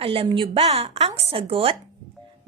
Alam nyo ba ang sagot?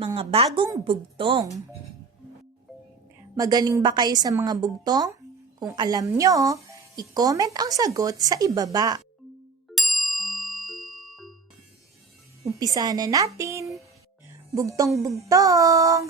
Mga bagong bugtong. Magaling ba kayo sa mga bugtong? Kung alam nyo, i-comment ang sagot sa ibaba. Umpisa na natin. Bugtong-bugtong.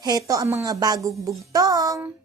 Heto ang mga bagong bugtong.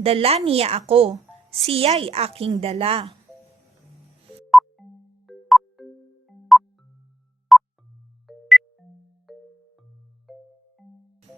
Dala niya ako, siya'y aking dala.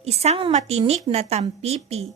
Isang matinik na tampipi,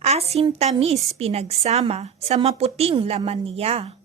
asim tamis pinagsama sa maputing laman niya.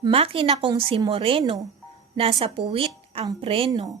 Makina kong si Moreno, nasa puwit ang preno.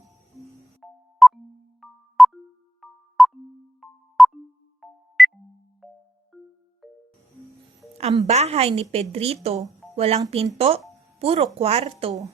Ang bahay ni Pedrito, walang pinto, puro kwarto.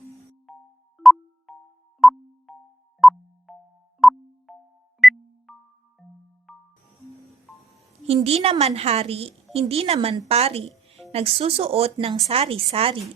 Hindi naman hari, hindi naman pari, nagsusuot ng sari-sari.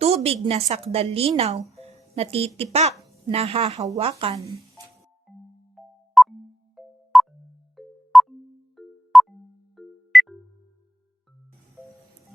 Tubig na sakdal linaw, natitipak, nahahawakan.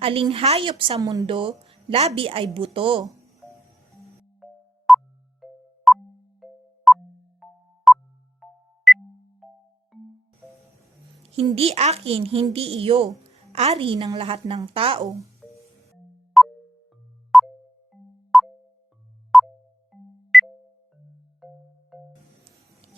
Aling hayop sa mundo, labi ay buto. Hindi akin, hindi iyo, ari ng lahat ng tao.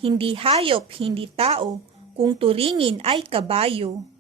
Hindi hayop, hindi tao, kung turingin ay kabayo.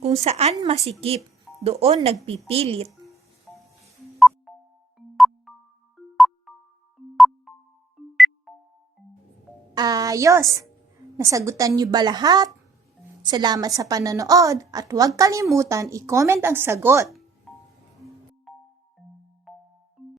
Kung saan masikip, doon nagpipilit. Ayos! Nasagutan niyo ba lahat? Salamat sa panonood at huwag kalimutan i-comment ang sagot.